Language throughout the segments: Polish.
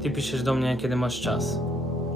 Ty piszesz do mnie, kiedy masz czas,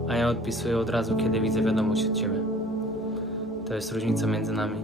a ja odpisuję od razu, kiedy widzę wiadomość od ciebie. To jest różnica między nami.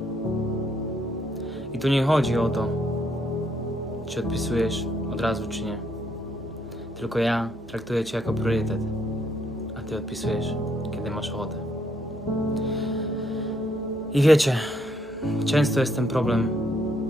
I tu nie chodzi o to, czy odpisujesz od razu, czy nie. Tylko ja traktuję cię jako priorytet, a ty odpisujesz, kiedy masz ochotę. I wiecie, często jest ten problem,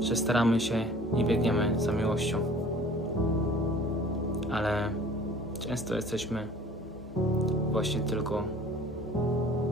że staramy się i biegniemy za miłością. Ale często jesteśmy właśnie tylko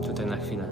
tutaj na chwilę.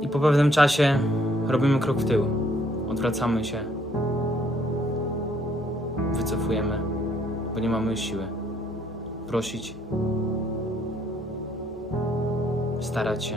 I po pewnym czasie robimy krok w tył, odwracamy się, wycofujemy, bo nie mamy siły prosić, starać się,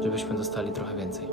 żebyśmy dostali trochę więcej.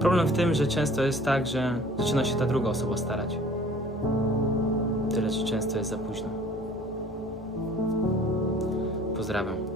Problem w tym, że często jest tak, że zaczyna się ta druga osoba starać. Że często jest za późno. Pozdrawiam.